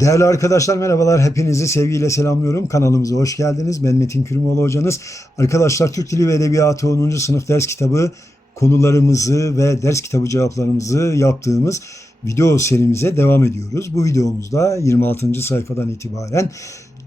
Değerli arkadaşlar merhabalar. Hepinizi sevgiyle selamlıyorum. Kanalımıza hoş geldiniz. Ben Metin Kürümoğlu hocanız. Arkadaşlar Türk Dili ve Edebiyatı 10. sınıf ders kitabı konularımızı ve ders kitabı cevaplarımızı yaptığımız video serimize devam ediyoruz. Bu videomuzda 26. sayfadan itibaren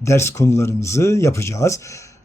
ders konularımızı yapacağız.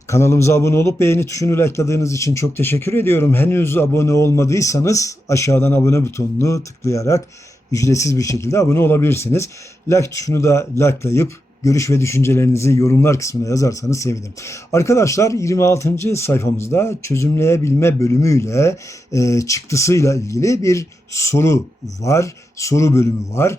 Kanalımıza abone olup beğeni tuşunu likeladığınız için çok teşekkür ediyorum. Henüz abone olmadıysanız aşağıdan abone butonunu tıklayarak ücretsiz bir şekilde abone olabilirsiniz. Like tuşunu da likelayıp görüş ve düşüncelerinizi yorumlar kısmına yazarsanız sevinirim. Arkadaşlar 26. sayfamızda çözümleyebilme bölümüyle e, çıktısıyla ilgili bir soru var. Soru bölümü var.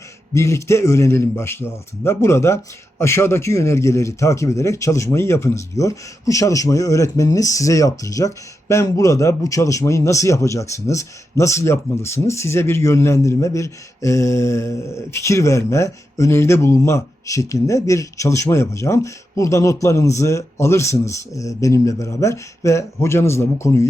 Birlikte öğrenelim başlığı altında. Burada aşağıdaki yönergeleri takip ederek çalışmayı yapınız diyor. Bu çalışmayı öğretmeniniz size yaptıracak. Ben burada bu çalışmayı nasıl yapacaksınız, nasıl yapmalısınız size bir yönlendirme, bir e, fikir verme, öneride bulunma şeklinde bir çalışma yapacağım. Burada notlarınızı alırsınız benimle beraber ve hocanızla bu konuyu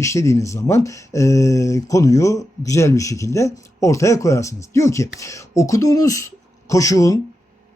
işlediğiniz zaman konuyu güzel bir şekilde ortaya koyarsınız. Diyor ki okuduğunuz koşuğun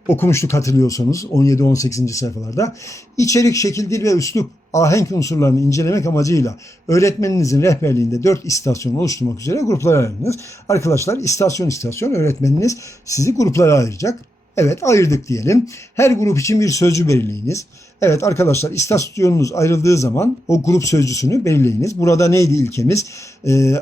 okumuştuk hatırlıyorsanız 17-18. sayfalarda içerik, şekil, dil ve üslup ahenk unsurlarını incelemek amacıyla öğretmeninizin rehberliğinde 4 istasyon oluşturmak üzere gruplara ayrılınız. Arkadaşlar istasyon istasyon öğretmeniniz sizi gruplara ayıracak. Evet ayırdık diyelim. Her grup için bir sözcü belirleyiniz. Evet arkadaşlar istasyonunuz ayrıldığı zaman o grup sözcüsünü belirleyiniz. Burada neydi ilkemiz? Ee,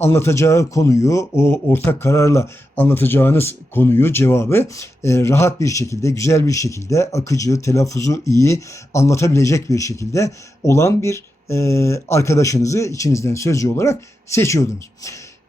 anlatacağı konuyu, o ortak kararla anlatacağınız konuyu, cevabı e, rahat bir şekilde, güzel bir şekilde, akıcı, telaffuzu iyi anlatabilecek bir şekilde olan bir e, arkadaşınızı içinizden sözcü olarak seçiyordunuz.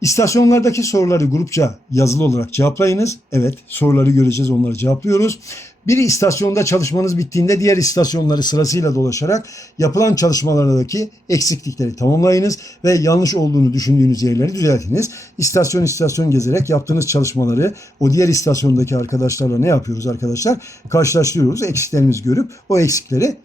İstasyonlardaki soruları grupça yazılı olarak cevaplayınız. Evet soruları göreceğiz onları cevaplıyoruz. Bir istasyonda çalışmanız bittiğinde diğer istasyonları sırasıyla dolaşarak yapılan çalışmalardaki eksiklikleri tamamlayınız ve yanlış olduğunu düşündüğünüz yerleri düzeltiniz. İstasyon istasyon gezerek yaptığınız çalışmaları o diğer istasyondaki arkadaşlarla ne yapıyoruz arkadaşlar? Karşılaştırıyoruz. Eksiklerimizi görüp o eksikleri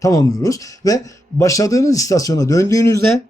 tamamlıyoruz ve başladığınız istasyona döndüğünüzde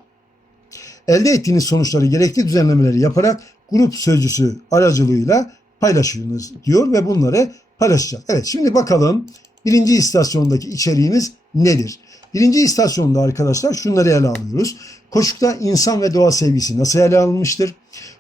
elde ettiğiniz sonuçları gerekli düzenlemeleri yaparak grup sözcüsü aracılığıyla paylaşınız diyor ve bunları paylaşacağız. Evet şimdi bakalım birinci istasyondaki içeriğimiz nedir? Birinci istasyonda arkadaşlar şunları ele alıyoruz. Koşukta insan ve doğa sevgisi nasıl ele alınmıştır?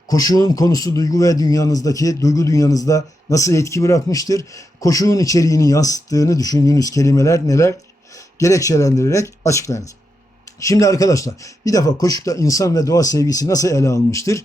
Koşuğun konusu duygu ve dünyanızdaki duygu dünyanızda nasıl etki bırakmıştır? Koşuğun içeriğini yansıttığını düşündüğünüz kelimeler neler? Gerekçelendirerek açıklayınız. Şimdi arkadaşlar bir defa koşukta insan ve doğa sevgisi nasıl ele alınmıştır?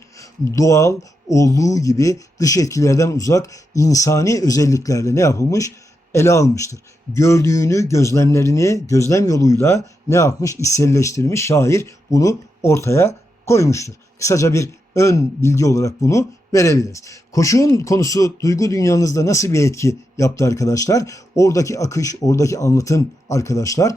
Doğal olduğu gibi dış etkilerden uzak insani özelliklerle ne yapılmış? Ele almıştır. Gördüğünü, gözlemlerini gözlem yoluyla ne yapmış? İçselleştirmiş şair bunu ortaya koymuştur. Kısaca bir ön bilgi olarak bunu verebiliriz. Koşuğun konusu duygu dünyanızda nasıl bir etki yaptı arkadaşlar? Oradaki akış, oradaki anlatım arkadaşlar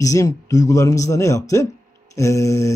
bizim duygularımızda ne yaptı? E,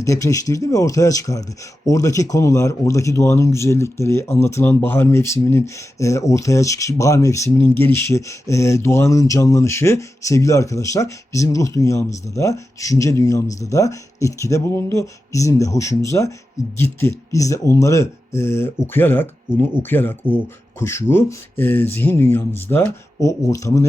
depreştirdi ve ortaya çıkardı. Oradaki konular, oradaki doğanın güzellikleri, anlatılan bahar mevsiminin e, ortaya çıkışı, bahar mevsiminin gelişi, e, doğanın canlanışı sevgili arkadaşlar bizim ruh dünyamızda da, düşünce dünyamızda da etkide bulundu. Bizim de hoşumuza gitti. Biz de onları e, okuyarak, onu okuyarak o koşuyu e, zihin dünyamızda o ortamı ne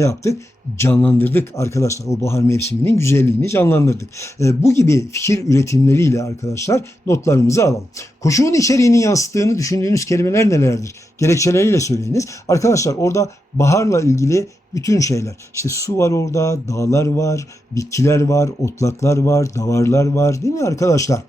yaptık? Canlandırdık arkadaşlar. O bahar mevsiminin güzelliğini canlandırdık. E, bu gibi fikir üretimleriyle arkadaşlar notlarımızı alalım. Koşuğun içeriğini yansıttığını düşündüğünüz kelimeler nelerdir? Gerekçeleriyle söyleyiniz. Arkadaşlar orada baharla ilgili bütün şeyler. İşte su var orada, dağlar var, bitkiler var, otlaklar var, davarlar var değil mi arkadaşlar?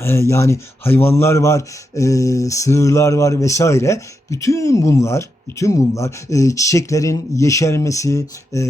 Ee, yani hayvanlar var, e, sığırlar var vesaire. Bütün bunlar, bütün bunlar e, çiçeklerin yeşermesi, e,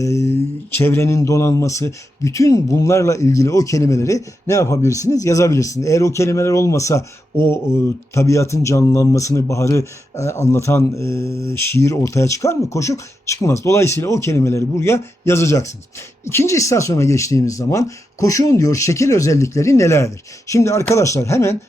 çevrenin donanması, bütün bunlarla ilgili o kelimeleri ne yapabilirsiniz? Yazabilirsiniz. Eğer o kelimeler olmasa o, o tabiatın canlanmasını, baharı e, anlatan e, şiir ortaya çıkar mı? Koşuk çıkmaz. Dolayısıyla o kelimeleri buraya yazacaksınız. İkinci istasyona geçtiğimiz zaman koşuğun diyor şekil özellikleri nelerdir? Şimdi arkadaşlar hemen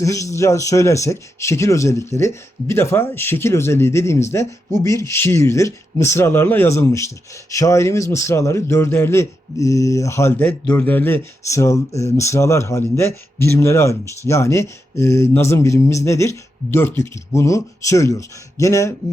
hızlıca söylersek şekil özellikleri bir defa şekil özelliği dediğimizde bu bir şiirdir. Mısralarla yazılmıştır. Şairimiz mısraları dörderli e, halde dörderli sıra, e, mısralar halinde birimlere ayrılmıştır. Yani e, nazım birimimiz nedir? Dörtlüktür. Bunu söylüyoruz. Gene e,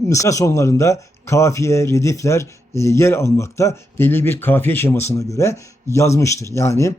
mısra sonlarında kafiye, redifler e, yer almakta. Belli bir kafiye şemasına göre yazmıştır. Yani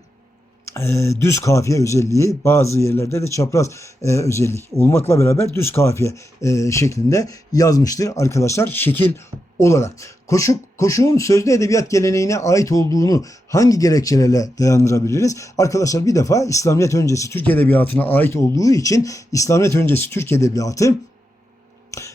e, düz kafiye özelliği bazı yerlerde de çapraz e, özellik olmakla beraber düz kafiye e, şeklinde yazmıştır arkadaşlar şekil olarak. Koşuk, koşuğun sözlü edebiyat geleneğine ait olduğunu hangi gerekçelerle dayandırabiliriz? Arkadaşlar bir defa İslamiyet öncesi Türk edebiyatına ait olduğu için İslamiyet öncesi Türk edebiyatı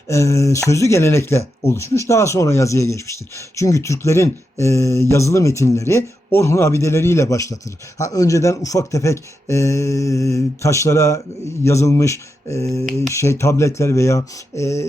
e, sözlü gelenekle oluşmuş. Daha sonra yazıya geçmiştir. Çünkü Türklerin e, yazılı metinleri Orhun abideleriyle başlatılır. Ha, önceden ufak tefek e, taşlara yazılmış e, şey tabletler veya e,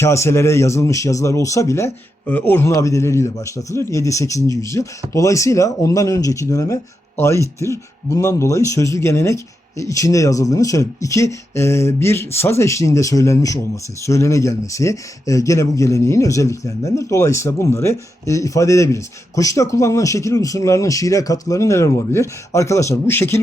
kaselere yazılmış yazılar olsa bile e, Orhun abideleriyle başlatılır 7-8. yüzyıl. Dolayısıyla ondan önceki döneme aittir. Bundan dolayı sözlü gelenek içinde yazıldığını söyleyeyim. İki, e, bir saz eşliğinde söylenmiş olması, söylene gelmesi e, gene bu geleneğin özelliklerindendir. Dolayısıyla bunları ifade edebiliriz. Koşuda kullanılan şekil unsurlarının şiire katkıları neler olabilir? Arkadaşlar bu şekil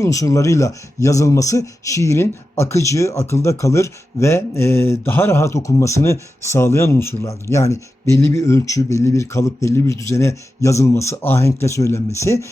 unsurlarıyla yazılması şiirin akıcı, akılda kalır ve daha rahat okunmasını sağlayan unsurlardır. Yani belli bir ölçü, belli bir kalıp, belli bir düzene yazılması, ahenkle söylenmesi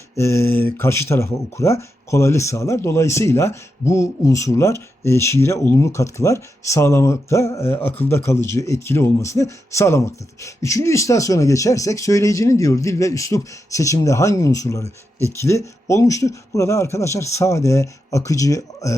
karşı tarafa okura kolaylık sağlar. Dolayısıyla bu unsurlar e, şiire olumlu katkılar sağlamakta, e, akılda kalıcı, etkili olmasını sağlamaktadır. Üçüncü istasyona geçersek söyleyicinin diyor dil ve üslup seçiminde hangi unsurları etkili olmuştur? Burada arkadaşlar sade, akıcı, e,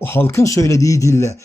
halkın söylediği dille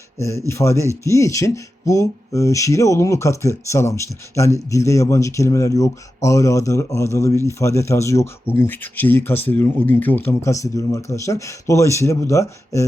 ifade ettiği için bu şiire olumlu katkı sağlamıştır. Yani dilde yabancı kelimeler yok, ağır ağdalı, ağdalı bir ifade tarzı yok. O günkü Türkçeyi kastediyorum, o günkü ortamı kastediyorum arkadaşlar. Dolayısıyla bu da e,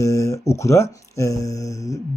okura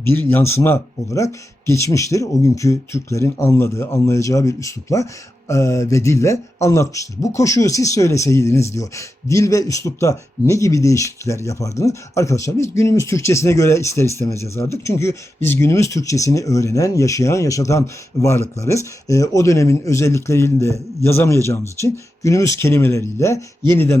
bir yansıma olarak geçmiştir. O günkü Türklerin anladığı, anlayacağı bir üslupla e, ve dille anlatmıştır. Bu koşuyu siz söyleseydiniz diyor. Dil ve üslupta ne gibi değişiklikler yapardınız? Arkadaşlar biz günümüz Türkçesine göre ister istemez yazardık. Çünkü biz günümüz Türkçesini öğrenen, yaşayan, yaşatan varlıklarız. E, o dönemin özelliklerini de yazamayacağımız için günümüz kelimeleriyle yeniden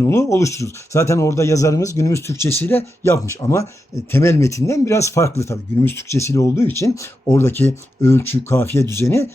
onu oluşturuyoruz. Zaten orada yazarımız günümüz Türkçesiyle yapmış ama e, temel metinden biraz farklı tabii. Günümüz Türkçesiyle olduğu için oradaki ölçü, kafiye düzeni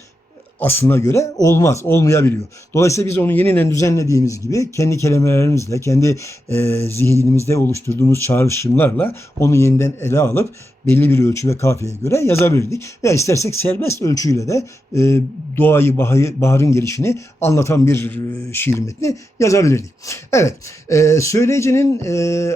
aslına göre olmaz, olmayabiliyor. Dolayısıyla biz onu yeniden düzenlediğimiz gibi kendi kelimelerimizle, kendi e, zihnimizde oluşturduğumuz çağrışımlarla onu yeniden ele alıp belli bir ölçü ve kafiyeye göre yazabilirdik. Veya istersek serbest ölçüyle de e, doğayı, bahayı, baharın gelişini anlatan bir e, şiir metni yazabilirdik. Evet, e, söyleyicinin e,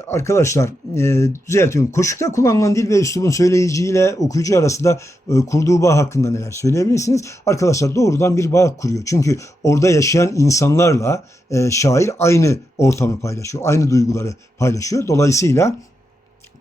arkadaşlar e, düzeltiyorum. Koşukta kullanılan dil ve üslubun söyleyiciyle okuyucu arasında e, kurduğu bağ hakkında neler söyleyebilirsiniz? Arkadaşlar doğrudan bir bağ kuruyor. Çünkü orada yaşayan insanlarla e, şair aynı ortamı paylaşıyor, aynı duyguları paylaşıyor. Dolayısıyla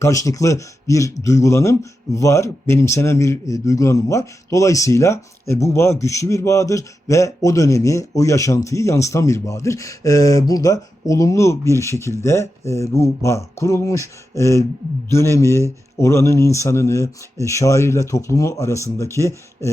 karşılıklı bir duygulanım var, benimsenen bir e, duygulanım var. Dolayısıyla e, bu bağ güçlü bir bağdır ve o dönemi, o yaşantıyı yansıtan bir bağdır. E, burada olumlu bir şekilde bu bağ kurulmuş. Dönemi, oranın insanını, e, şairle toplumu arasındaki e,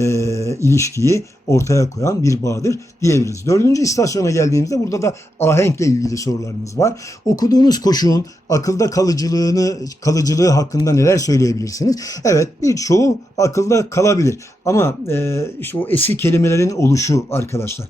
ilişkiyi ortaya koyan bir bağdır diyebiliriz. Dördüncü istasyona geldiğimizde burada da ahenkle ilgili sorularımız var. Okuduğunuz koşuğun akılda kalıcılığını kalıcılığı hakkında neler söyleyebilirsiniz? Evet birçoğu akılda kalabilir ama e, işte o eski kelimelerin oluşu arkadaşlar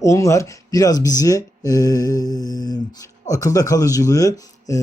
onlar biraz bizi akılda kalıcılığı e,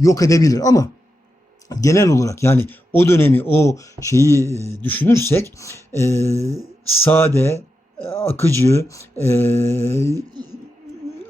yok edebilir ama genel olarak yani o dönemi o şeyi e, düşünürsek e, sade, e, akıcı, e,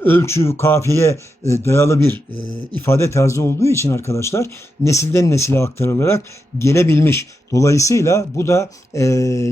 ölçü, kafiye e, dayalı bir ifade tarzı olduğu için arkadaşlar nesilden nesile aktarılarak gelebilmiş. Dolayısıyla bu da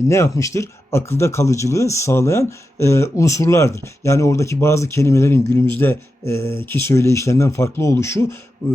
ne yapmıştır? Akılda kalıcılığı sağlayan e, unsurlardır. Yani oradaki bazı kelimelerin günümüzde e, ki söyleyişlerinden farklı oluşu e,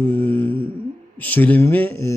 söylemimi e,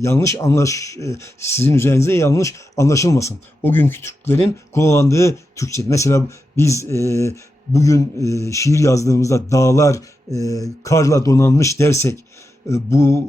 yanlış anlaş e, sizin üzerinize yanlış anlaşılmasın. O günkü Türklerin kullandığı Türkçe. Mesela biz e, bugün e, şiir yazdığımızda dağlar e, karla donanmış dersek e, bu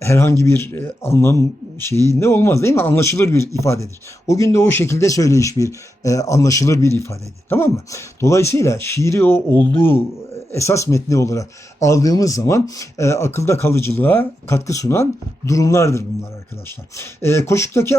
e, herhangi bir e, anlam şeyinde olmaz değil mi? Anlaşılır bir ifadedir. O gün de o şekilde söyleyiş bir e, anlaşılır bir ifadeydi. Tamam mı? Dolayısıyla şiiri o olduğu esas metni olarak aldığımız zaman e, akılda kalıcılığa katkı sunan durumlardır bunlar arkadaşlar. E, koşuktaki e,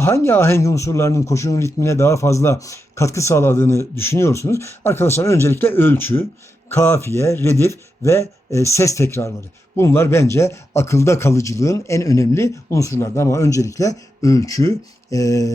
hangi ahenk unsurlarının koşunun ritmine daha fazla katkı sağladığını düşünüyorsunuz? Arkadaşlar öncelikle ölçü, kafiye, redif ve e, ses tekrarları. Bunlar bence akılda kalıcılığın en önemli unsurlardı ama öncelikle ölçü, e,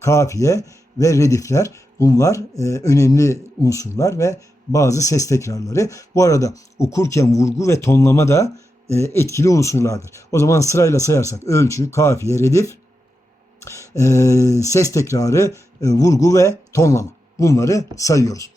kafiye ve redifler bunlar e, önemli unsurlar ve bazı ses tekrarları. Bu arada okurken vurgu ve tonlama da e, etkili unsurlardır. O zaman sırayla sayarsak ölçü, kafiye, redif, e, ses tekrarı, e, vurgu ve tonlama. Bunları sayıyoruz.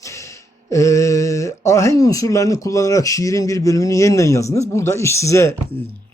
E, ahenk unsurlarını kullanarak şiirin bir bölümünü yeniden yazınız. Burada iş size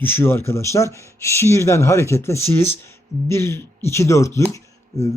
düşüyor arkadaşlar. Şiirden hareketle siz bir iki dörtlük,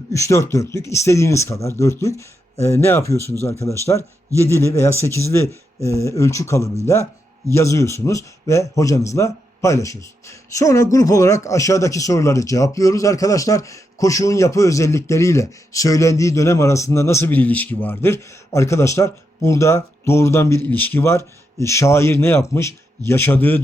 üç dört dörtlük istediğiniz kadar dörtlük e, ne yapıyorsunuz arkadaşlar? Yedili veya sekizli e, ölçü kalıbıyla yazıyorsunuz ve hocanızla paylaşıyoruz. Sonra grup olarak aşağıdaki soruları cevaplıyoruz arkadaşlar. Koşuğun yapı özellikleriyle söylendiği dönem arasında nasıl bir ilişki vardır? Arkadaşlar burada doğrudan bir ilişki var. E, şair ne yapmış? Yaşadığı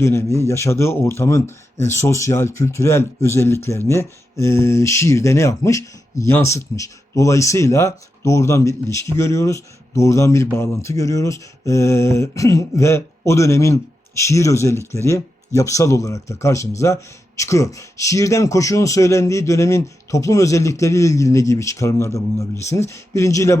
dönemi, yaşadığı ortamın e, sosyal, kültürel özelliklerini e, şiirde ne yapmış? Yansıtmış. Dolayısıyla doğrudan bir ilişki görüyoruz. Doğrudan bir bağlantı görüyoruz. E, ve o dönemin şiir özellikleri yapısal olarak da karşımıza çıkıyor. Şiirden koşuğun söylendiği dönemin toplum özellikleriyle ilgili ne gibi çıkarımlarda bulunabilirsiniz? Birinciyle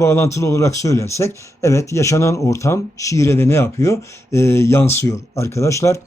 bağlantılı olarak söylersek, evet yaşanan ortam şiire de ne yapıyor? Ee, yansıyor arkadaşlar.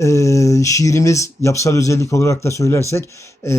Ee, şiirimiz yapısal özellik olarak da söylersek e,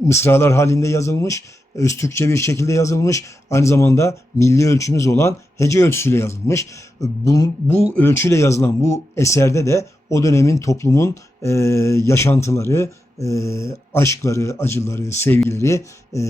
mısralar halinde yazılmış, öz Türkçe bir şekilde yazılmış. Aynı zamanda milli ölçümüz olan hece ölçüsüyle yazılmış. Bu, bu ölçüyle yazılan bu eserde de o dönemin toplumun e, yaşantıları, e, aşkları, acıları, sevgileri e,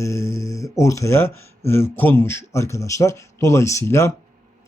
ortaya e, konmuş arkadaşlar. Dolayısıyla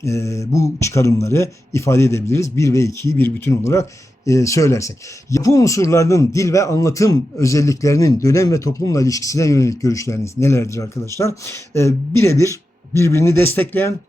e, bu çıkarımları ifade edebiliriz. Bir ve ikiyi bir bütün olarak e, söylersek. Yapı unsurlarının dil ve anlatım özelliklerinin dönem ve toplumla ilişkisine yönelik görüşleriniz nelerdir arkadaşlar? E, birebir birbirini destekleyen,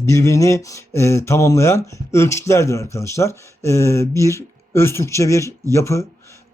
birbirini e, tamamlayan ölçütlerdir arkadaşlar. E, bir Öztürkçe bir yapı,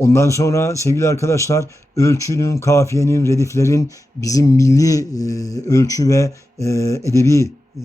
Ondan sonra sevgili arkadaşlar ölçünün, kafiyenin, rediflerin bizim milli e, ölçü ve e, edebi e,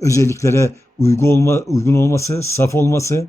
özelliklere uygun, olma, uygun olması, saf olması.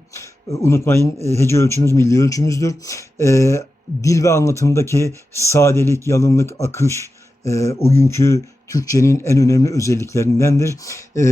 E, unutmayın e, hece ölçümüz milli ölçümüzdür. E, dil ve anlatımdaki sadelik, yalınlık, akış, e, o günkü Türkçenin en önemli özelliklerindendir. E,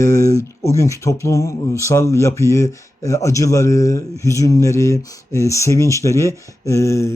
o günkü toplumsal yapıyı, e, acıları, hüzünleri, e, sevinçleri e,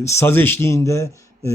saz eşliğinde e,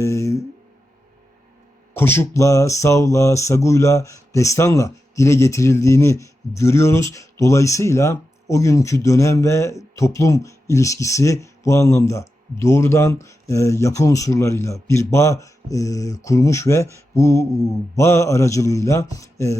koşukla, savla, saguyla, destanla dile getirildiğini görüyoruz. Dolayısıyla o günkü dönem ve toplum ilişkisi bu anlamda doğrudan e, yapı unsurlarıyla bir bağ e, kurmuş ve bu bağ aracılığıyla e,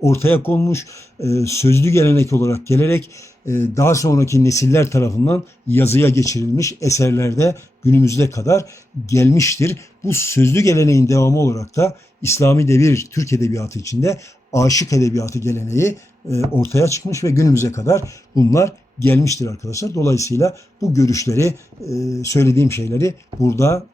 ortaya konmuş e, sözlü gelenek olarak gelerek e, daha sonraki nesiller tarafından yazıya geçirilmiş eserlerde günümüzde kadar gelmiştir. Bu sözlü geleneğin devamı olarak da İslami devir Türk edebiyatı içinde aşık edebiyatı geleneği e, ortaya çıkmış ve günümüze kadar bunlar gelmiştir arkadaşlar. Dolayısıyla bu görüşleri, e, söylediğim şeyleri burada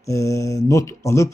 e, not alıp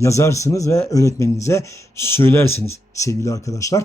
yazarsınız ve öğretmeninize söylersiniz sevgili arkadaşlar.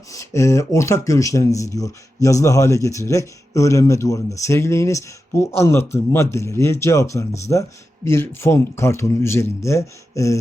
Ortak görüşlerinizi diyor yazılı hale getirerek öğrenme duvarında sergileyiniz. Bu anlattığım maddeleri cevaplarınızda bir fon kartonu üzerinde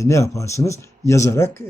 ne yaparsınız? Yazarak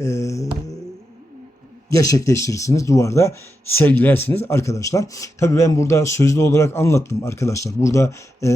gerçekleştirirsiniz. Duvarda sergilersiniz arkadaşlar. Tabii ben burada sözlü olarak anlattım arkadaşlar. Burada e,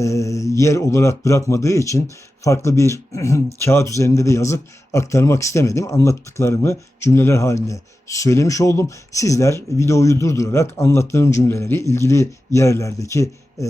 yer olarak bırakmadığı için farklı bir kağıt üzerinde de yazıp aktarmak istemedim. Anlattıklarımı cümleler halinde söylemiş oldum. Sizler videoyu durdurarak anlattığım cümleleri ilgili yerlerdeki e,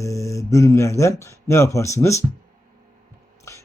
bölümlerden ne yaparsınız?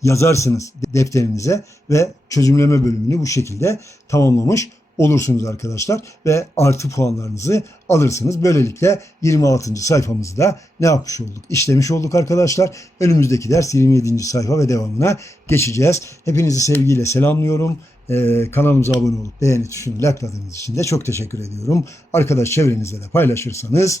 Yazarsınız defterinize ve çözümleme bölümünü bu şekilde tamamlamış olursunuz arkadaşlar ve artı puanlarınızı alırsınız. Böylelikle 26. sayfamızı da ne yapmış olduk? İşlemiş olduk arkadaşlar. Önümüzdeki ders 27. sayfa ve devamına geçeceğiz. Hepinizi sevgiyle selamlıyorum. Ee, kanalımıza abone olup beğeni tuşunu likeladığınız için de çok teşekkür ediyorum. Arkadaş çevrenizde de paylaşırsanız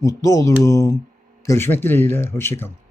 mutlu olurum. Görüşmek dileğiyle. Hoşçakalın.